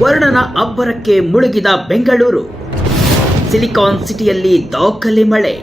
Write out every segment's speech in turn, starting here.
ವರ್ಣನ ಅಬ್ಬರಕ್ಕೆ ಮುಳುಗಿದ ಬೆಂಗಳೂರು. ಸಿಲಿಕಾನ್ ಸಿಟಿಯಲ್ಲಿ ದಾಖಲೆ ಮಳೆ.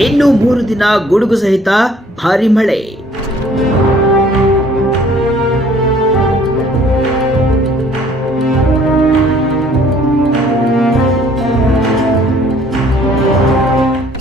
ಇನ್ನು ಮೂರು ದಿನ ಗುಡುಗು ಸಹಿತ ಭಾರಿ ಮಳೆ.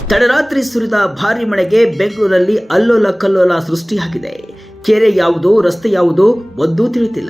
ತಡರಾತ್ರಿ ಸುರಿದ ಭಾರಿ ಮಳೆಗೆ ಬೆಂಗಳೂರಲ್ಲಿ ಅಲ್ಲೋಲ ಕಲ್ಲೋಲ ಸೃಷ್ಟಿಯಾಗಿದೆ. ಕೆರೆ ಯಾವುದೋ, ರಸ್ತೆ ಯಾವುದೋ ಒಂದೂ ತಿಳಿತಿಲ್ಲ.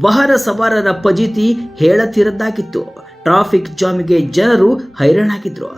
ವಾಹನ ಸವಾರರ ಪಜಿತಿ ಹೇಳತಿರದ್ದಾಗಿತ್ತು. ಟ್ರಾಫಿಕ್ ಜಾಮಿಗೆ ಜನರು ಹೈರಾಣಾಗಿದ್ರು.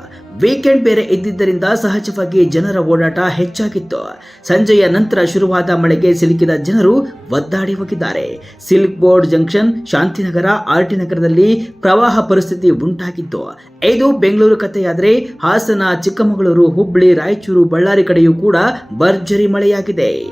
ವೀಕೆಂಡ್ ಬೇರೆ ಇದ್ದಿದ್ದರಿಂದ ಸಹಜವಾಗಿ ಜನರ ಓಡಾಟ ಹೆಚ್ಚಾಗಿತ್ತು. ಸಂಜೆಯ ನಂತರ ಶುರುವಾದ ಮಳೆಗೆ ಸಿಲುಕಿದ ಜನರು ಒದ್ದಾಡಿ ಹೋಗಿದ್ದಾರೆ. Silk board junction, Shantinagar R T ನಗರದಲ್ಲಿ ಪ್ರವಾಹ ಪರಿಸ್ಥಿತಿ ಉಂಟಾಗಿತ್ತು. ಇದು ಬೆಂಗಳೂರು ಕಥೆಯಾದರೆ ಹಾಸನ ಚಿಕ್ಕಮಗಳೂರು ಹುಬ್ಬಳ್ಳಿ ರಾಯಚೂರು, ಬಳ್ಳಾರಿ ಕಡೆಯೂ ಕೂಡ ಭರ್ಜರಿ ಮಳೆಯಾಗಿದೆ.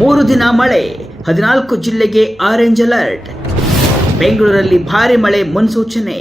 ಮೂರು ದಿನ ಮಳೆ ಹದಿನಾಲ್ಕು ಜಿಲ್ಲೆಗೆ ಆರೆಂಜ್ ಅಲರ್ಟ್ ಬೆಂಗಳೂರಲ್ಲಿ ಭಾರಿ ಮಳೆ ಮುನ್ಸೂಚನೆ.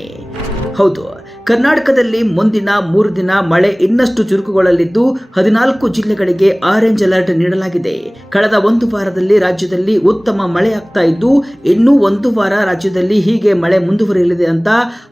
ಹೌದು ಕರ್ನಾಟಕದಲ್ಲಿ ಮುಂದಿನ ಮೂರು ದಿನ ಮಳೆ ಇನ್ನಷ್ಟು ಚುರುಕುಗೊಳ್ಳಲಿದ್ದು ಹದಿನಾಲ್ಕು ಜಿಲ್ಲೆಗಳಿಗೆ ಆರೆಂಜ್ ಅಲರ್ಟ್ ನೀಡಲಾಗಿದೆ. ಕಳೆದ ಒಂದು ವಾರದಲ್ಲಿ ರಾಜ್ಯದಲ್ಲಿ ಉತ್ತಮ ಮಳೆಯಾಗ್ತಾ ಇದ್ದು, ಇನ್ನೂ ಒಂದು ವಾರ ರಾಜ್ಯದಲ್ಲಿ ಹೀಗೆ ಮಳೆ ಮುಂದುವರಿಯಲಿದೆ ಅಂತ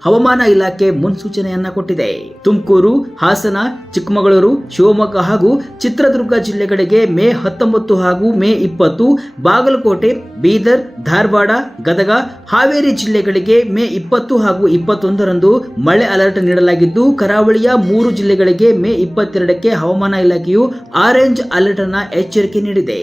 ಹವಾಮಾನ ಇಲಾಖೆ ಮುನ್ಸೂಚನೆಯನ್ನ ಕೊಟ್ಟಿದೆ. ತುಮಕೂರು, ಹಾಸನ, ಚಿಕ್ಕಮಗಳೂರು, ಶಿವಮೊಗ್ಗ ಹಾಗೂ ಚಿತ್ರದುರ್ಗ ಜಿಲ್ಲೆಗಳಿಗೆ ಮೇ ಹತ್ತೊಂಬತ್ತು ಹಾಗೂ ಮೇ ಇಪ್ಪತ್ತು, ಬಾಗಲಕೋಟೆ, ಬೀದರ್, ಧಾರವಾಡ, ಗದಗ, ಹಾವೇರಿ ಜಿಲ್ಲೆಗಳಿಗೆ ಮೇ ಇಪ್ಪತ್ತು ಹಾಗೂ ಇಪ್ಪತ್ತೊಂದರಂದು ಮಳೆ ಅಲರ್ಟ್ ನೀಡಲಾಗಿದ್ದು, ಕರಾವಳಿಯ ಮೂರು ಜಿಲ್ಲೆಗಳಿಗೆ ಮೇ ಇಪ್ಪತ್ತೆರಡಕ್ಕೆ ಹವಾಮಾನ ಇಲಾಖೆಯು ಆರೆಂಜ್ ಅಲರ್ಟ್ ಅನ್ನ ಎಚ್ಚರಿಕೆ ನೀಡಿದೆ.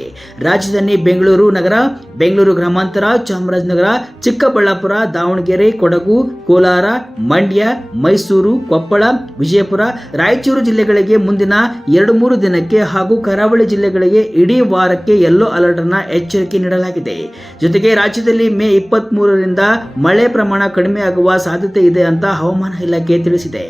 ರಾಜಧಾನಿ ಬೆಂಗಳೂರು ನಗರ, ಬೆಂಗಳೂರು ಗ್ರಾಮಾಂತರ, ಚಾಮರಾಜನಗರ, ಚಿಕ್ಕಬಳ್ಳಾಪುರ, ದಾವಣಗೆರೆ, ಕೊಡಗು, ಕೋಲಾರ, ಮಂಡ್ಯ, ಮೈಸೂರು, ಕೊಪ್ಪಳ, ವಿಜಯಪುರ, ರಾಯಚೂರು ಜಿಲ್ಲೆಗಳಿಗೆ ಮುಂದಿನ ಎರಡು ಮೂರು ದಿನಕ್ಕೆ ಹಾಗೂ ಕರಾವಳಿ ಜಿಲ್ಲೆಗಳಿಗೆ ಇಡೀ ವಾರಕ್ಕೆ ಯೆಲ್ಲೋ ಅಲರ್ಟ್ ಅನ್ನ ಎಚ್ಚರಿಕೆ ನೀಡಲಾಗಿದೆ. ಜೊತೆಗೆ ರಾಜ್ಯದಲ್ಲಿ ಮೇ ಇಪ್ಪತ್ತ್ ಮೂರರಿಂದ ಮಳೆ ಪ್ರಮಾಣ ಕಡಿಮೆಯಾಗುವ ಸಾಧ್ಯತೆ ಇದೆ ಅಂತ ಹವಾಮಾನ ಇಲಾಖೆ ತಿಳಿಸಿದೆ.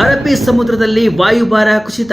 ಅರಬ್ಬಿ ಸಮುದ್ರದಲ್ಲಿ ವಾಯುಭಾರ ಕುಸಿತ.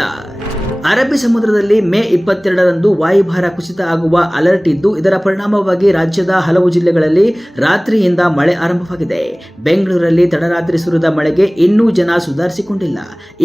ಅರಬ್ಬಿ ಸಮುದ್ರದಲ್ಲಿ ಮೇ ಇಪ್ಪತ್ತೆರಡರಂದು ವಾಯುಭಾರ ಕುಸಿತ ಆಗುವ ಅಲರ್ಟ್ ಇದ್ದು, ಇದರ ಪರಿಣಾಮವಾಗಿ ರಾಜ್ಯದ ಹಲವು ಜಿಲ್ಲೆಗಳಲ್ಲಿ ರಾತ್ರಿಯಿಂದ ಮಳೆ ಆರಂಭವಾಗಿದೆ. ಬೆಂಗಳೂರಲ್ಲಿ ತಡರಾತ್ರಿ ಸುರಿದ ಮಳೆಗೆ ಇನ್ನೂ ಜನ ಸುಧಾರಿಸಿಕೊಂಡಿಲ್ಲ.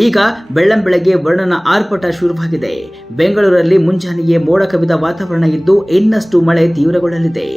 ಈಗ ಬೆಳ್ಳಂಬೆಳಗ್ಗೆ ವರ್ಣನ ಆರ್ಭಟ ಶುರುವಾಗಿದೆ. ಬೆಂಗಳೂರಲ್ಲಿ ಮುಂಜಾನೆಯೇ ಮೋಡ ಕವಿದ ವಾತಾವರಣ ಇದ್ದು, ಇನ್ನಷ್ಟು ಮಳೆ ತೀವ್ರಗೊಳ್ಳಲಿದೆ.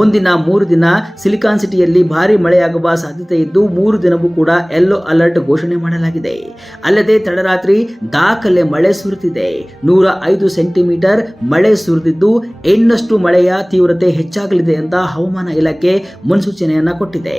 ಮುಂದಿನ ಮೂರು ದಿನ ಸಿಲಿಕಾನ್ ಸಿಟಿಯಲ್ಲಿ ಭಾರಿ ಮಳೆಯಾಗುವ ಸಾಧ್ಯತೆ ಇದ್ದು, ಮೂರು ದಿನವೂ ಕೂಡ ಯೆಲ್ಲೋ ಅಲರ್ಟ್ ಘೋಷಣೆ ಮಾಡಲಾಗಿದೆ. ಅಲ್ಲದೆ ತಡರಾತ್ರಿ ದಾಖಲೆ ಮಳೆ ಸುರಿದಿದೆ. ನೂರ ಐದು ಸೆಂಟಿಮೀಟರ್ ಮಳೆ ಸುರಿದಿದ್ದು, ಇನ್ನಷ್ಟು ಮಳೆಯ ತೀವ್ರತೆ ಹೆಚ್ಚಾಗಲಿದೆ ಅಂತ ಹವಾಮಾನ ಇಲಾಖೆ ಮುನ್ಸೂಚನೆಯನ್ನ ಕೊಟ್ಟಿದೆ.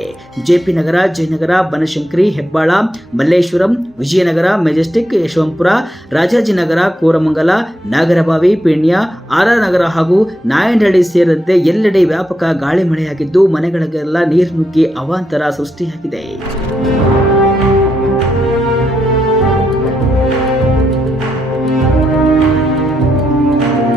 JP Nagar, Jayanagar, Banashankari, Hebbal, Malleshwaram, Vijayanagar, Majestic, Yeshwanthpur, Rajajinagar, Koramangala, Nagarabhavi, Peenya R Nagar ಹಾಗೂ ನಾಯಂಡಹಳ್ಳಿ ಸೇರಿದಂತೆ ಎಲ್ಲೆಡೆ ವ್ಯಾಪಕ ಗಾಳಿ ಮಳೆಯಾಗಿದ್ದು, ಮನೆಗಳಿಗೆಲ್ಲ ನೀರು ನುಗ್ಗಿ ಅವಾಂತರ ಸೃಷ್ಟಿಯಾಗಿದೆ.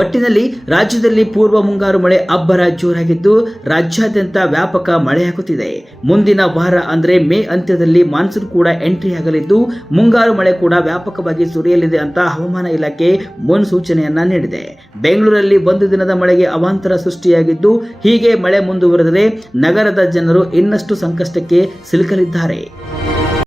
ಒಟ್ಟಿನಲ್ಲಿ ರಾಜ್ಯದಲ್ಲಿ ಪೂರ್ವ ಮುಂಗಾರು ಮಳೆ ಅಬ್ಬರ ಜೋರಾಗಿದ್ದು, ರಾಜ್ಯಾದ್ಯಂತ ವ್ಯಾಪಕ ಮಳೆಯಾಗುತ್ತಿದೆ ಮುಂದಿನ ವಾರ ಅಂದ್ರೆ ಮೇ ಅಂತ್ಯದಲ್ಲಿ ಮಾನ್ಸೂನ್ ಕೂಡ ಎಂಟ್ರಿ ಆಗಲಿದ್ದು, ಮುಂಗಾರು ಮಳೆ ಕೂಡ ವ್ಯಾಪಕವಾಗಿ ಸುರಿಯಲಿದೆ ಅಂತ ಹವಾಮಾನ ಇಲಾಖೆ ಮುನ್ಸೂಚನೆಯನ್ನ ನೀಡಿದೆ. ಬೆಂಗಳೂರಲ್ಲಿ ಒಂದು ದಿನದ ಮಳೆಗೆ ಅವಾಂತರ ಸೃಷ್ಟಿಯಾಗಿದ್ದು, ಹೀಗೆ ಮಳೆ ಮುಂದುವರೆದರೆ ನಗರದ ಜನರು ಇನ್ನಷ್ಟು ಸಂಕಷ್ಟಕ್ಕೆ ಸಿಲುಕಲಿದ್ದಾರೆ.